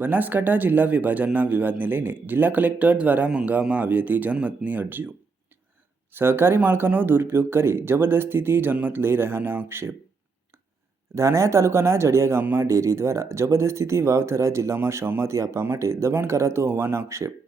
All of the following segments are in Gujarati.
બનાસકાંઠા જિલ્લા વિભાજનના વિવાદને લઈને જિલ્લા કલેક્ટર દ્વારા મંગાવવામાં આવી હતી જનમતની અરજીઓ. સહકારી માળખાનો દુરુપયોગ કરી જબરદસ્તીથી જનમત લઈ રહ્યાના આક્ષેપ. ધાનાયા તાલુકાના જડિયા ગામમાં ડેરી દ્વારા જબરદસ્તીથી વાવથરા જિલ્લામાં સહમતિ આપવા માટે દબાણ કરાતું હોવાના આક્ષેપ.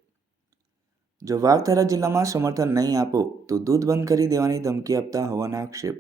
જો વાવથરા જિલ્લામાં સમર્થન નહીં આપો, તો દૂધ બંધ કરી દેવાની ધમકી આપતા હોવાના આક્ષેપ.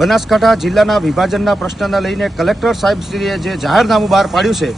બનાસકાંઠા જિલ્લાના વિભાજનના પ્રશ્નને લઈને કલેક્ટર સાહેબશ્રીએ જે જાહેરનામું બહાર પાડ્યું છે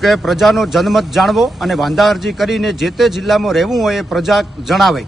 કે પ્રજાનો જનમત જાણવો અને વાંધા અરજી કરીને જે તે જિલ્લામાં રહેવું હોય એ પ્રજા જણાવે.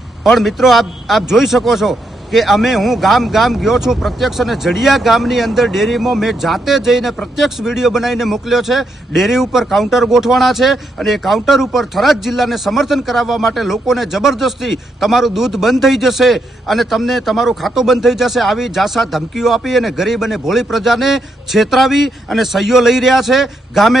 પણ મિત્રો, આપ આપ જોઈ શકો છો કે અમે હું ગામ ગામ ગયો છું, પ્રત્યક્ષ અને જડિયા ગામની અંદર ડેરીમાં મેં જાતે જઈને પ્રત્યક્ષ વીડિયો બનાવીને મોકલ્યો છે. ડેરી ઉપર કાઉન્ટર ગોઠવાના છે અને એ કાઉન્ટર ઉપર થરાદ જિલ્લાને સમર્થન કરાવવા માટે લોકોને જબરજસ્તી તમારું દૂધ બંધ થઈ જશે અને તમને તમારું ખાતું બંધ થઈ જશે. આવી જાસા ધમકીઓ આપી અને ગરીબ અને ભોળી પ્રજાને છેતરાવી અને સહીઓ લઈ રહ્યા છે. ગામે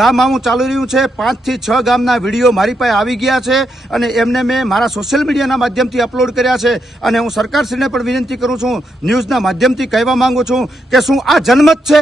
ગામ આવું ચાલુ રહ્યું છે. પાંચથી છ ગામના વીડિયો મારી પાસે આવી ગયા છે અને એમને મેં મારા સોશિયલ મીડિયાના માધ્યમથી અપલોડ કર્યા છે અને હું સરકારશ્રીને પણ વિનંતી કરું છું, ન્યૂઝના માધ્યમથી કહેવા માંગુ છું કે શું આ જનમત છે?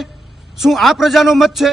શું આ પ્રજાનો મત છે?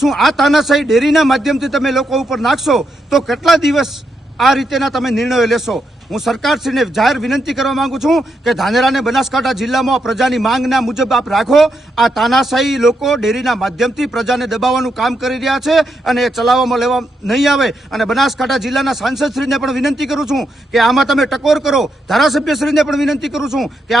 શું આ તાનાશાહી ડેરીના માધ્યમથી તમે લોકો ઉપર નાખશો? તો કેટલા દિવસ આ રીતેના તમે નિર્ણયો લેશો? હું સરકારશ્રીને જાહેર વિનંતી કરવા માંગુ છું કે ધાનેરા અને બનાસકાંઠા જિલ્લામાં પ્રજાની માંગના મુજબ આપ રાખો. આ તાનાશાહી લોકો ડેરીના માધ્યમથી પ્રજાને દબાવવાનું કામ કરી રહ્યા છે અને એ ચલાવવામાં લેવા નહીં આવે. અને બનાસકાંઠા જિલ્લાના સાંસદશ્રીને પણ વિનંતી કરું છું કે આમાં તમે ટકોર કરો. ધારાસભ્યશ્રીને પણ વિનંતી કરું છું કે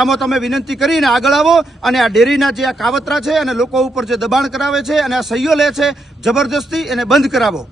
આમાં તમે વિનંતી કરીને આગળ આવો અને આ ડેરીના જે આ કાવતરા છે અને લોકો ઉપર જે દબાણ કરાવે છે અને આ સહીઓ લે છે જબરદસ્તી એને બંધ કરાવો.